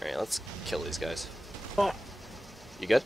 Alright, let's kill these guys. Oh, You good?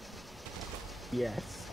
yes.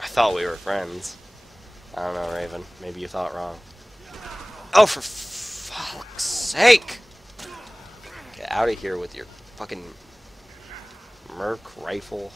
I thought we were friends. I don't know, Raven. Maybe you thought wrong. Oh, for fuck's sake! Get out of here with your fucking Merc rifle.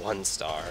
One star.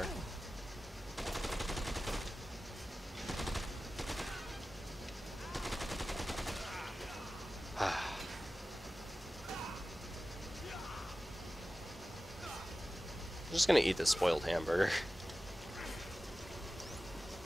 I'm just gonna eat this spoiled hamburger.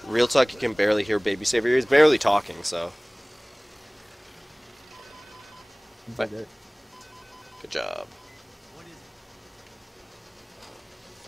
Real talk, you can barely hear Baby Savior. He's barely talking, so But- good job.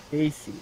Casey.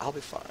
I'll be fine.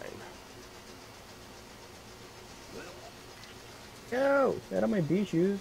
Yo, get out of my B shoes.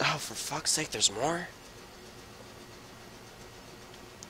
Oh, for fuck's sake, there's more?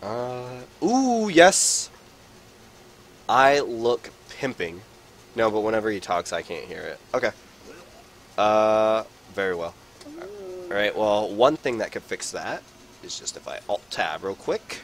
Uh, ooh, yes. I look pimping. No, but whenever he talks, I can't hear it. Okay. Uh, very well. Alright, well, one thing that could fix that is just if I alt-tab real quick.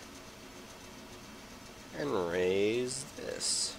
And raise this.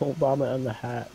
Don't bomb it on the hat.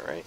Alright.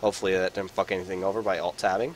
Hopefully that didn't fuck anything over by alt-tabbing.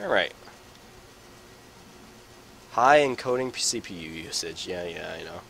Alright. High encoding CPU usage. Yeah, yeah, I know.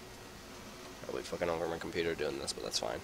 Probably fucking over my computer doing this, but that's fine.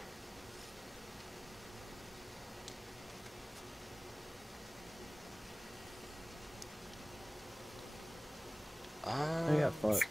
I got Um, fucked.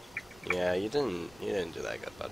yeah, you didn't. You didn't do that good, bud.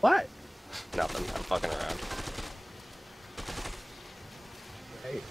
What? Nothing. I'm fucking around. Right.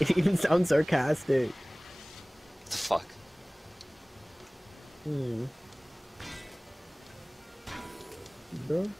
It even sounds sarcastic. What the fuck? Hmm. Bro.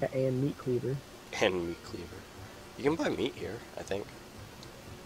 Yeah, and meat cleaver. And meat cleaver. You can buy meat here, I think.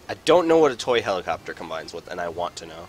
I don't know what a toy helicopter combines with, and I want to know.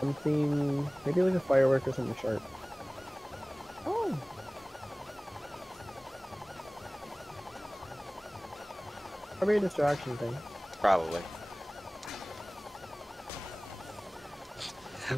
Something, maybe like a firework or something sharp. Oh. Probably a distraction thing. Probably.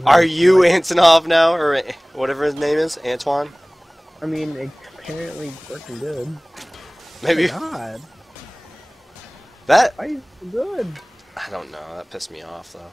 Are you Antonov now, or whatever his name is, Antoine? I mean, it apparently working good. Maybe oh God, that. I is good? I don't know. That pissed me off though.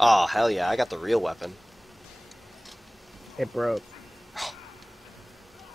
Oh hell yeah! I got the real weapon. It broke.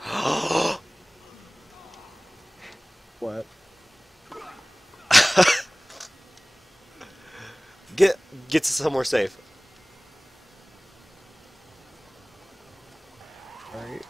What? Get get to somewhere safe. Right.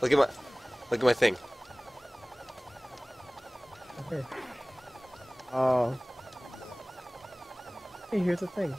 Look at my look at my thing. Okay. Oh. Hey, here's the thing.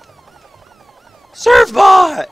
Servbot.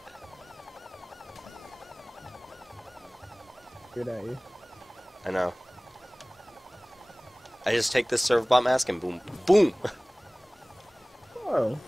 Good at you. I know. I just take this Servbot mask and boom, boom. Oh.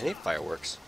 I need fireworks.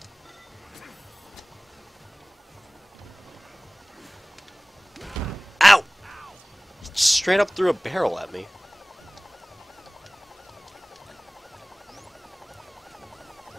Straight up threw a barrel at me.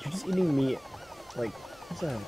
You're just eating meat. Like, what's that?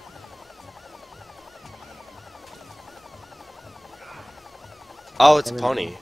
Oh, it's a pony.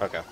Okay.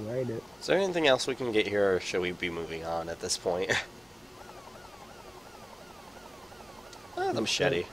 Ride it. Is there anything else we can get here, or should we be moving on at this point? ah, the machete.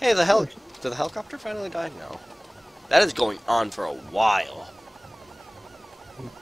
Hey, the heli- did the helicopter finally die? No. That is going on for a while.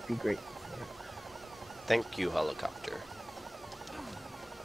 Be great. Thank you, helicopter.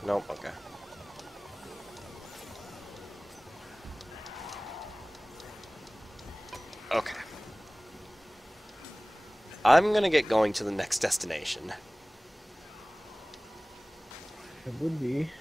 Nope, okay. Okay. I'm gonna get going to the next destination. It would be.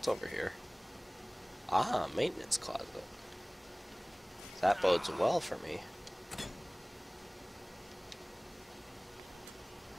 What's over here? Ah, maintenance closet. That bodes well for me.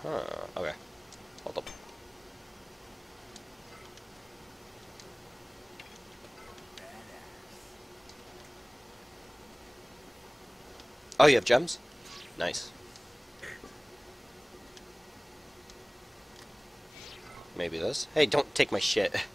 Huh, okay. Hold up. Oh, you have gems? Nice. Maybe this? Hey, don't take my shit.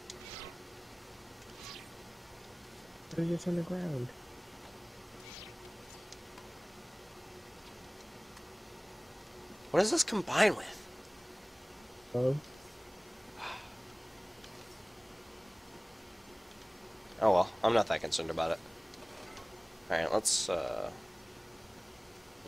They're just on the ground. What does this combine with? Oh, Oh well, I'm not that concerned about it. Alright, let's uh,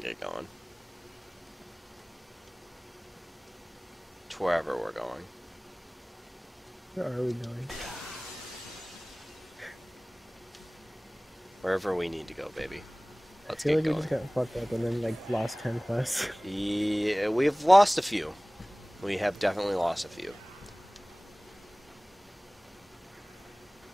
get going. To wherever we're going. where are we going? Wherever we need to go, baby. Let's I feel get like we going. just got fucked up and then like lost ten quests. Yeah, we've lost a few. We have definitely lost a few.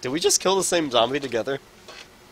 Did we just kill the same zombie together?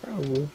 Probably.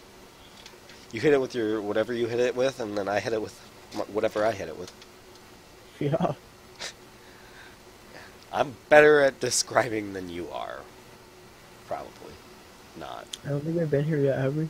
You hit it with your whatever you hit it with, and then I hit it with whatever I hit it with. Yeah. I'm better at describing than you are. Probably. Not. I don't think I've been here yet, have we?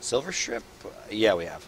Silver strip? Yeah, we have.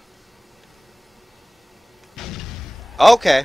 Okay.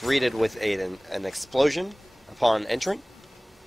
Greeted with a, an, an explosion upon entering.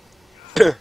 that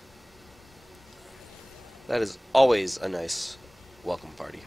is always a nice welcome party.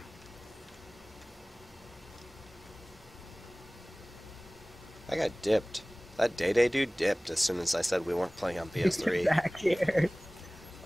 I got dipped. That Day Day dude dipped as soon as I said we weren't playing on PS3. Back here.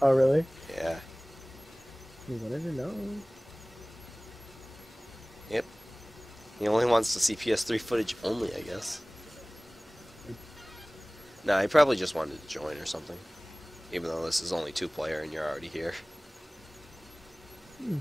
Oh really? yeah. He wanted to know. Yep. He only wants to see PS3 footage only, I guess. Nah, he probably just wanted to join or something. Even though this is only two player and you're already here. Hmm.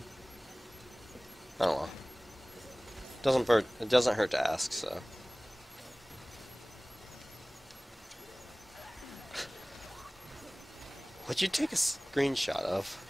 I don't know. Doesn't hurt. It doesn't hurt to ask. So. What'd you take a screenshot of?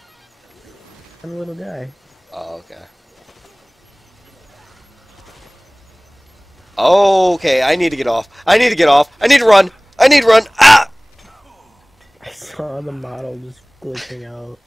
I'm a little guy. Oh, okay. Okay, I need to get off. I need to get off. I need to run. I need to run. Ah! I saw the model just glitching out.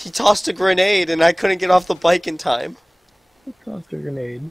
He tossed a grenade and I couldn't get off the bike in time. He tossed a grenade.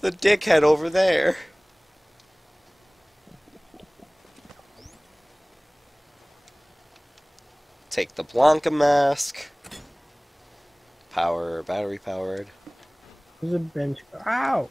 The dickhead over there. Take the Blanka mask. Power, battery powered. There's a bench. Ow!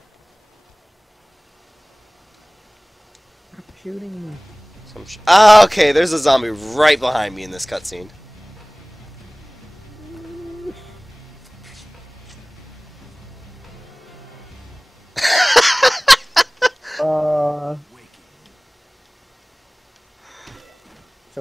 Stop shooting me. Some sh- ah, okay, there's a zombie right behind me in this cutscene.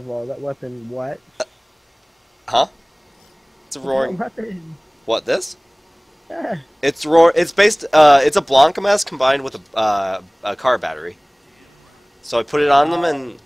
Of all, that weapon, what? Huh? It's a roaring. weapon. What, this? Yeah. It's roar. It's based. Uh, it's a Blanka mask combined with a, uh, a car battery. So I put it on them, and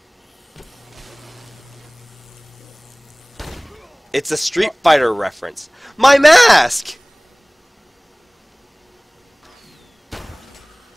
it's a Street Fighter reference. My mask.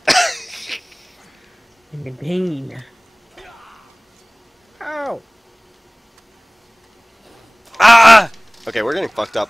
In the pain. Ow! Ah! Okay, we're getting fucked up.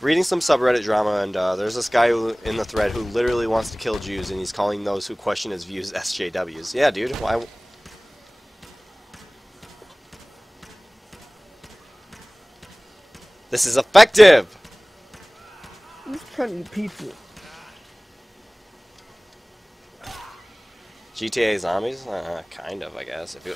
Reading some subreddit drama, and uh, there's this guy who, in the thread who literally wants to kill Jews, and he's calling those who question his views SJWs. Yeah, dude. Why? This is effective. I'm just trying to pizza. GTA Zombies? Uh, kind of, I guess. If you,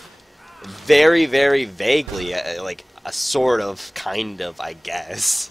very, very vaguely, uh, like a sort of, kind of, I guess.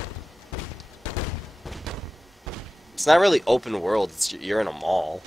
It's not really open world. You're in a mall.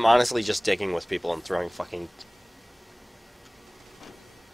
I'm honestly just digging with people and throwing fucking.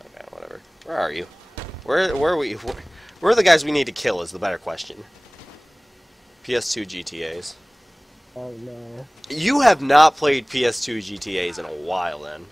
Okay, whatever. Where are you? Where where are we? Where, where are the guys we need to kill? Is the better question. PS2 GTA's. Oh no. You have not played PS2 GTA's in a while, then.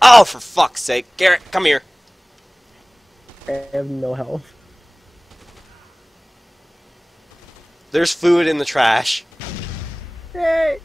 Oh, for fuck's sake, Garrett, come here. I have no health. There's food in the trash. Hey!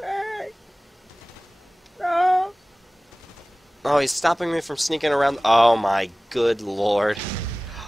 Hey! No! Oh, he's stopping me from sneaking around. Oh my good lord.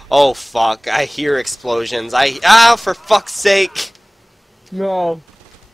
Oh fuck, I hear explosions. I. Ah, for fuck's sake! No!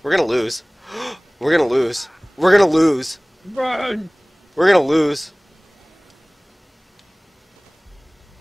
We're gonna lose. We're gonna lose. We're gonna lose. Run! We're gonna lose.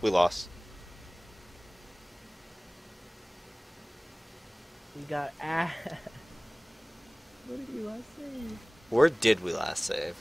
We lost. We got ah. what did you last say? Where did we last save?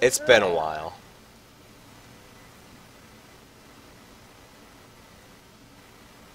It's been a while.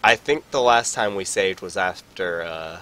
I think the last time we saved was after uh,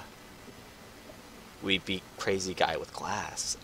we beat Crazy Guy with Glass.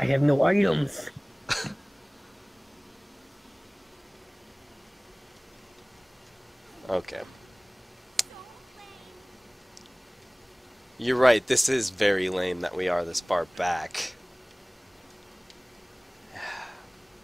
I have no items. Okay. You're right, this is very lame that we are this far back.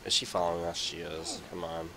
Is she following us? She is. Come on.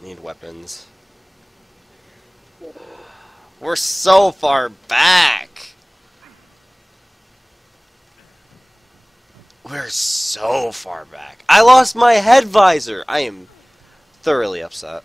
I need weapons. We're so far back! We're so far back. I lost my head visor! I am thoroughly upset.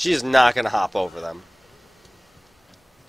She is not going to hop over them.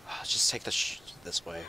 Ah, Just take the sh this way.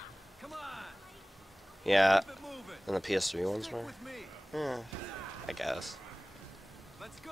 Yeah, keep it moving. and the PS3 ones Stick were? with me. Yeah, I guess. Let's go.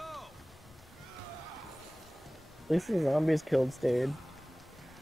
At least the zombies killed stayed.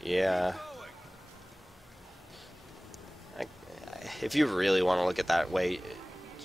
Yeah. I, I, if you really want to look at that way,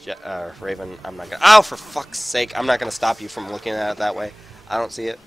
Je- uh, Raven, I'm not gonna. Oh, for fuck's sake! I'm not gonna stop you from looking at it that way. I don't see it.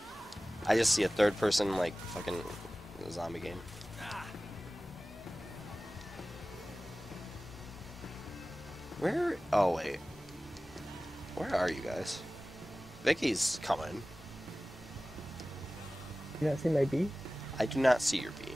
I just see a third-person like fucking zombie game. Where? Oh wait. Where are you guys? Vicky's coming. You not see my bee? I do not see your bee.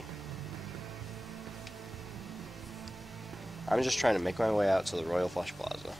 I'm just trying to make my way out to the Royal Flush Plaza.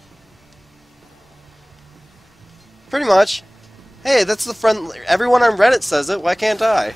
Pretty much. Hey, that's the friend. Everyone on Reddit says it. Why can't I?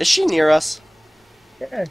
Is she near us? Yeah.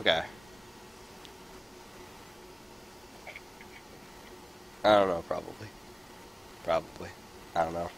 Okay. I don't know, probably. Probably. I don't know.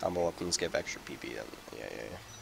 Combo weapons give extra PP. And, yeah, yeah, yeah.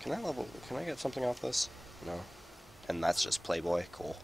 Can I level? Can I get something off this? No. And that's just Playboy. Cool.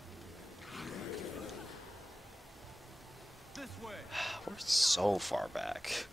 This way. We're so far back.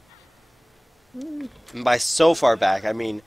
And by so far back, I mean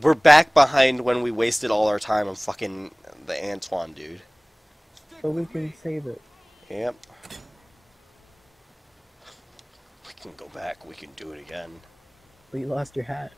we're back behind when we wasted all our time on fucking the Antoine dude. But we can save it. Yep. We can go back. We can do it again. But you lost your hat.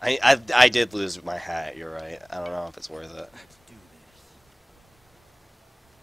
I, I I did lose my hat. You're right. I don't know if it's worth it. Let's do this.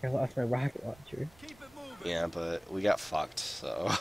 I lost my rocket launcher. Keep it moving. Yeah, but we got fucked. So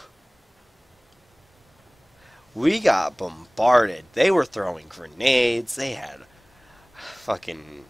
we got bombarded. They were throwing grenades. They had fucking.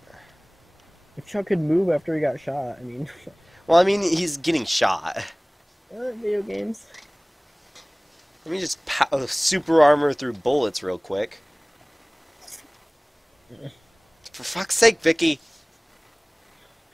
If Chuck could move after he got shot, I mean, Well, I mean, he's getting shot. uh, video games. Let me just pow- super armor through bullets real quick. For fuck's sake, Vicky!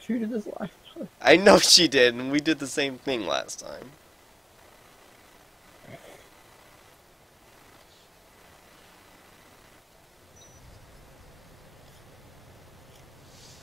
She did this last time. I know she did, and we did the same thing last time.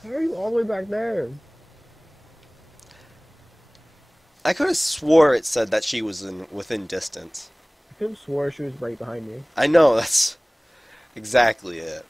How are you all the way back there? I could have swore it said that she was in within distance. I could have swore she was right behind me. I know that's exactly it.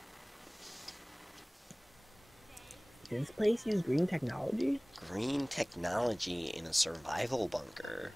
Did this place use green technology? Green technology in a survival bunker.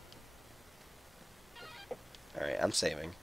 Alright, I'm saving.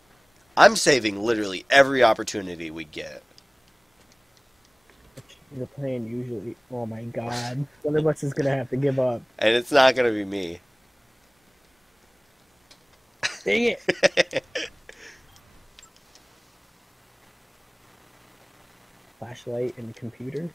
I'm saving literally every opportunity we get. The plan usually. Oh my god. One of us is gonna have to give up. And it's not gonna be me. Dang it! Flashlight and computer.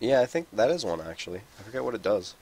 Yeah, I think that is one actually. I forget what it does.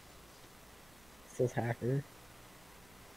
It says hacker.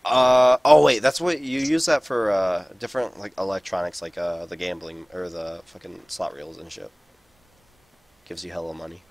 Uh oh wait, that's what you use that for uh different like electronics like uh the gambling or the fucking slot reels and shit. Gives you hella money.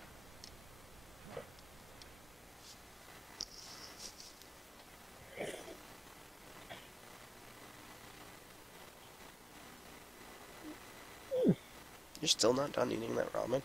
You're still not done eating that ramen?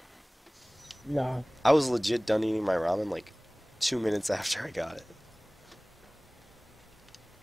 No. I was legit done eating my ramen like two minutes after I got it.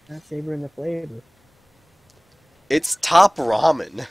Not savoring the flavor. It's top ramen.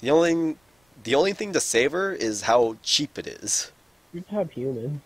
The only the only thing to savor is how cheap it is. You're top human.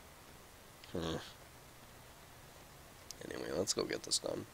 Hmm. Anyway, let's go get this done.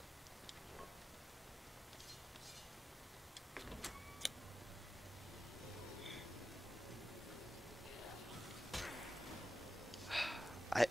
I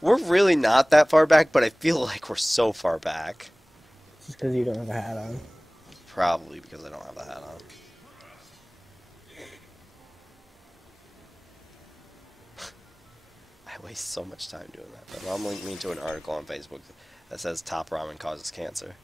we're really not that far back, but I feel like we're so far back. Just because you don't have a hat on. Probably because I don't have a hat on. I waste so much time doing that. My mom linked me to an article on Facebook that says top ramen causes cancer.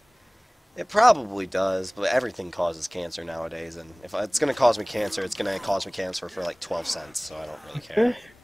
It probably does, but everything causes cancer nowadays, and if it's gonna cause me cancer, it's gonna cause me cancer for like 12 cents, so I don't really care.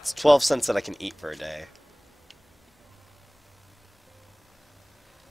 It's 12 cents that I can eat for a day.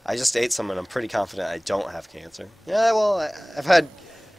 I just ate some and I'm pretty confident I don't have cancer. Yeah, well, I've had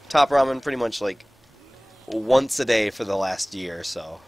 top ramen pretty much like once a day for the last year, so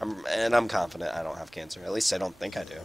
I'm and I'm confident I don't have cancer. At least I don't think I do.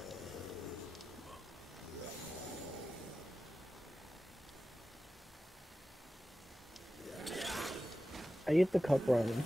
I eat the cup ramen.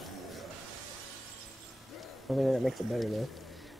I think that makes it better though.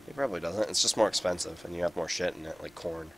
It probably doesn't. It's just more expensive, and you have more shit in it, like corn.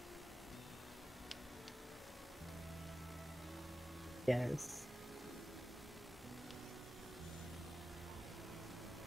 Yes.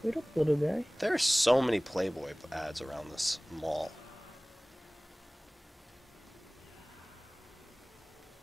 Wait up, little guy. There are so many Playboy ads around this mall.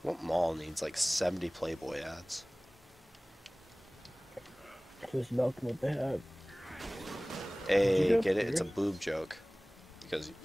What mall needs like 70 Playboy ads? Just milk what they have. Hey, get it? It's a boob joke. Because You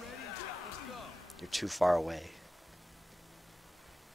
ready? Let's go. you're too far away.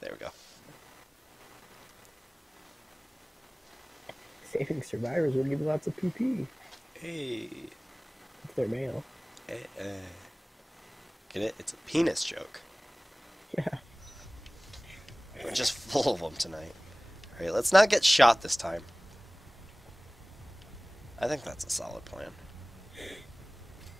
There we go. Saving survivors would give you lots of PP Hey, male. eh, eh. Get it? It's a penis joke. Yeah. We're just full of them tonight. Alright, let's not get shot this time. I think that's a solid plan.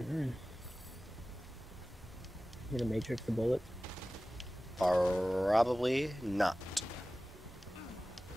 Mm. You gonna matrix the bullet? Probably not.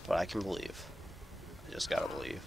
But I can believe. I just gotta believe.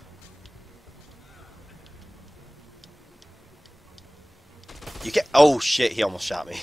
You can't. Oh shit, he almost shot me.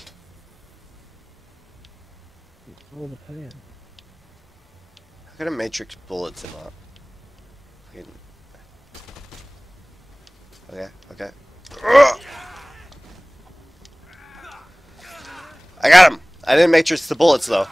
Follow the plan. How could a matrix bullets him up? Okay, okay. Ugh! I got him! I didn't matrix the bullets, though.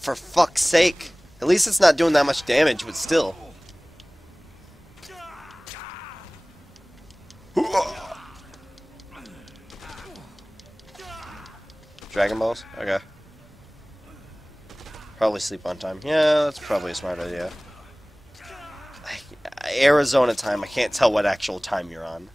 For fuck's sake. At least it's not doing that much damage, but still. Dragon Balls? Okay. Probably sleep on time. Yeah, that's probably a smart idea. Arizona time, I can't tell what actual time you're on.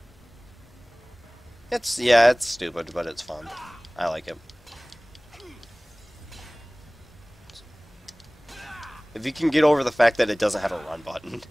It's, yeah, it's stupid, but it's fun. I like it. If you can get over the fact that it doesn't have a run button.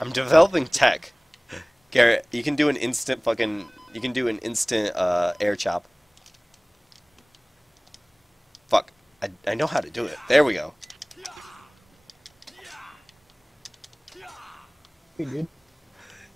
I'm developing tech. Garrett, you can do an instant fucking... You can do an instant uh, air chop. Fuck. I, I know how to do it. There we go. Hey, dude.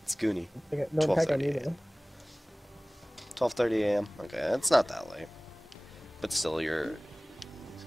It's Goonie. No attack on you 12:30 12:30 a.m. Okay, it's not that late, but still, you're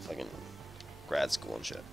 fucking grad school and shit.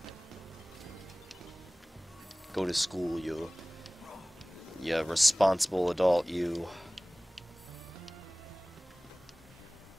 Go to school, you. You responsible adult, you.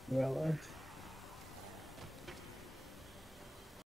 Well,